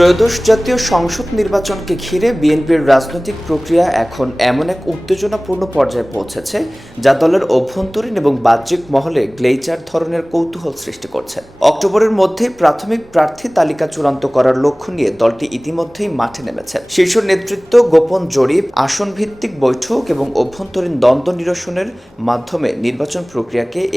ত্রয়োদশ জাতীয় সংসদ নির্বাচনকে ঘিরে বিএনপির রাজনৈতিক প্রক্রিয়া এখন এমন এক উত্তেজনাপূর্ণ পর্যায়ে পৌঁছেছে, যা দলের অভ্যন্তরীণ এবং বাহ্যিক মহলে গ্লেইচার ধরনের কৌতূহল সৃষ্টি করছে। অক্টোবরের মধ্যেই প্রাথমিক প্রার্থী তালিকা চূড়ান্ত করার লক্ষ্য নিয়ে দলটি ইতিমধ্যেই মাঠে নেমেছে। শীর্ষ নেতৃত্ব গোপন জরিপ আসন ভিত্তিক বৈঠক এবং অভ্যন্তরীণ দ্বন্দ্ব নিরসনের মাধ্যমে নির্বাচন প্রক্রিয়াকে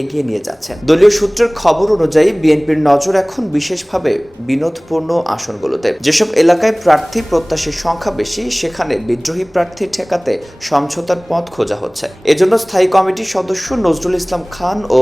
এগিয়ে নিয়ে যাচ্ছে। দলীয় সূত্রের খবর অনুযায়ী, বিএনপির নজর এখন বিশেষভাবে বিনোদপূর্ণ আসনগুলোতে। যেসব এলাকায় প্রার্থী প্রত্যাশীর সংখ্যা বেশি, সেখানে বিদ্রোহী প্রার্থী ঠেকাতে সমঝোতার পথ খোঁজা হচ্ছে। এজন্য স্থায়ী কমিটির সদস্য নজরুল ইসলাম খান ও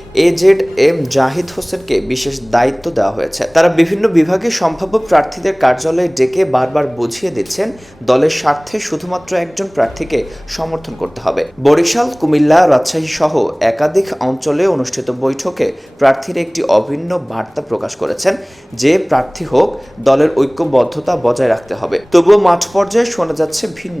এ জেড এম জাহিদ হোসেনকে বিশেষ দায়িত্ব দেওয়া হয়েছে। তারা বিভিন্ন বিভাগে সম্ভাব্য প্রার্থীদের কার্যালয়ে ডেকে বারবার বুঝিয়ে দিচ্ছেন, দলের স্বার্থে শুধুমাত্র একজন প্রার্থীকে সমর্থন করতে হবে। বরিশাল, কুমিল্লা, রাজশাহী সহ একাধিক অঞ্চলে অনুষ্ঠিত বৈঠকে প্রার্থীরা একটি অভিন্ন বার্তা প্রকাশ করেছেন, যে প্রার্থী হোক, দলের ঐক্যবদ্ধতা বজায় রাখতে হবে। তবুও মাঠ পর্যায়ে শোনা যাচ্ছে ভিন্ন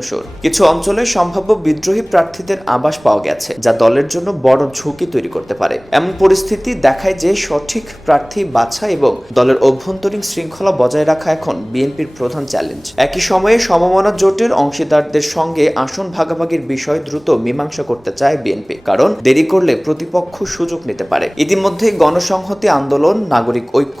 সুর। কিছু অঞ্চলে সম্ভাব্য বিদ্রোহী প্রার্থীদের আবাস পাওয়া গেছে, যা দলের জন্য বড় ঝুঁকি তৈরি করতে পারে। এমন পরিস্থিতি দেখায় যে সঠিক প্রার্থী বাছাই এবং দলের অভ্যন্তরীণ শৃঙ্খলা বজায় রাখা এখন বিএনপির প্রধান চ্যালেঞ্জ। একই সময়ে সমমনা জোটের অংশীদারদের সঙ্গে আসন ভাগাভাগির বিষয় দ্রুত মীমাংসা করতে চায় বিএনপি, কারণ দেরি করলে প্রতিপক্ষ সুযোগ নিতে পারে। ইতিমধ্যে গণসংহতি আন্দোলন, নাগরিক ঐক্য,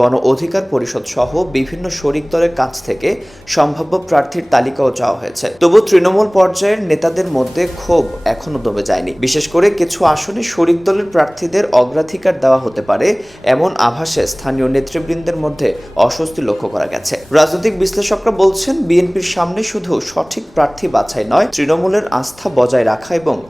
গণ অধিকার পরিষদ সহ বিভিন্ন শরিক দলের কাছ থেকে সম্ভাব্য প্রার্থীর তালিকাও চাওয়া হয়েছে। তবু তৃণমূল পর্যায়ের নেতাদের মধ্যে ক্ষোভ এখনও দমে যায়নি। বিশেষ করে কিছু আসনে শরিক দলের প্রার্থীদের অগ্রাধিকার দেওয়া হতে পারে এমন আভাসে স্থানীয় নেতৃবৃন্দের মধ্যে অস্বস্তি লক্ষ্য করা গেছে। রাজনৈতিক বিশ্লেষকরা বলছেন, বিএনপির সামনে শুধু সঠিক প্রার্থী বাছাই নয়, তৃণমূলের আস্থা বজায় রাখা এবং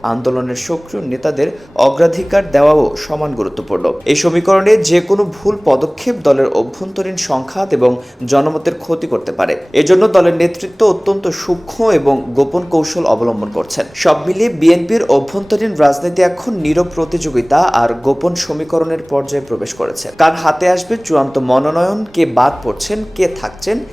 আন্দোলনের সক্রিয় নেতাদের অগ্রাধিকার দেওয়াও সমান গুরুত্বপূর্ণ। এই সমীকরণে যে কোনো ভুল পদক্ষেপ দলের অভ্যন্তরীণ সংঘাত এবং জনমতের ক্ষতি করতে পারে। এজন্য দলের নেতৃত্ব অত্যন্ত সূক্ষ্ম এবং গোপন কৌশল অবলম্বন করছেন। সব মিলিয়ে বিএনপির অভ্যন্তরীণ রাজনীতি এখন নীরব প্রতিযোগিতা আর গোপন সমীকরণের পর্যায়ে প্রবেশ করেছে। কার হাতে আসবে চূড়ান্ত মনোনয়ন, কে বাদ পড়ছেন, কে থাকছেন,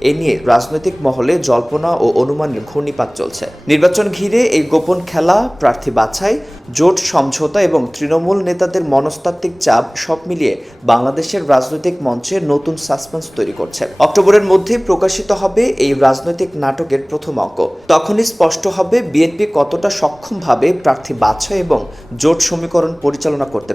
এ নিয়ে রাজনৈতিক মহলে জল্পনা ও অনুমানের ঘূর্ণিপাত চলছে। নির্বাচন ঘিরে এই গোপন খেলা, প্রার্থী বাছাই জোট, সমঝোতা এবং তৃণমূল নেতাদের মনস্তাত্ত্বিক চাপ সব মিলিয়ে বাংলাদেশের রাজনৈতিক মঞ্চে নতুন সাসপেন্স তৈরি করছে। অক্টোবরের মধ্যে প্রকাশিত হবে এই রাজনৈতিক নাটকের প্রথম অঙ্ক। তখনই স্পষ্ট হবে বিএনপি কতটা সক্ষমভাবে প্রার্থী বাছাই এবং জোট সমীকরণ পরিচালনা করতে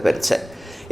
পেরেছে।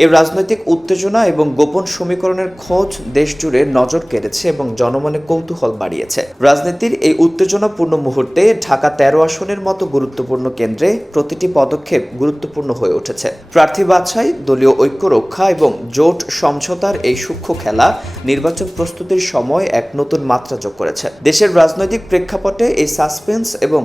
এই রাজনৈতিক উত্তেজনা এবং গোপন সমীকরণের খোঁজ দেশ জুড়ে নজর কেড়েছে এবং জনমনে কৌতূহল বাড়িয়েছে। রাজনীতির এই উত্তেজনাপূর্ণ মুহূর্তে ঢাকা তেরো আসনের মতো গুরুত্বপূর্ণ কেন্দ্রে প্রতিটি পদক্ষেপ গুরুত্বপূর্ণ হয়ে উঠেছে। প্রার্থী বাছাই, দলীয় ঐক্য রক্ষা এবং জোট সমঝোতার এই সূক্ষ্ম খেলা নির্বাচন প্রস্তুতির সময় এক নতুন মাত্রা যোগ করেছে। দেশের রাজনৈতিক প্রেক্ষাপটে এই সাসপেন্স এবং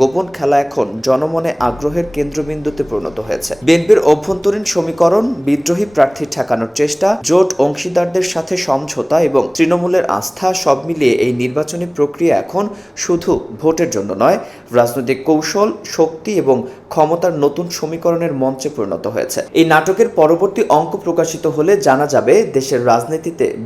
গোপন খেলা এখন জনমনে আগ্রহের কেন্দ্রবিন্দুতে পরিণত হয়েছে। বিএনপির অভ্যন্তরীণ সমীকরণ বিদ্রোহী প্রার্থী ঠেকানোর চেষ্টা, জোট অংশীদারদের সাথে সমঝোতা এবং তৃণমূলের আস্থা সব মিলিয়ে এই নির্বাচনী প্রক্রিয়া এখন শুধু ভোটের জন্য নয়, রাজনৈতিক কৌশল, শক্তি এবং ক্ষমতার নতুন সমীকরণের মঞ্চে পরিণত হয়েছে। এই নাটকের পরবর্তী অঙ্ক প্রকাশিত হলে জানা যাবে দেশের রাজনীতিতে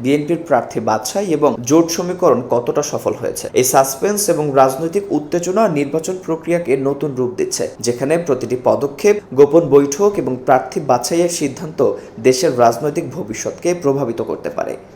বিএনপির প্রার্থী বাছাই এবং জোট সমীকরণ কতটা সফল হয়েছে। এই সাসপেন্স এবং রাজনৈতিক উত্তেজনা নির্বাচন প্রক্রিয়াকে নতুন রূপ দিচ্ছে, যেখানে প্রতিটি পদক্ষেপ, গোপন বৈঠক এবং প্রার্থী বাছাইয়ের সিদ্ধান্ত দেশের রাজনৈতিক ভবিষ্যৎকে প্রভাবিত করতে পারে।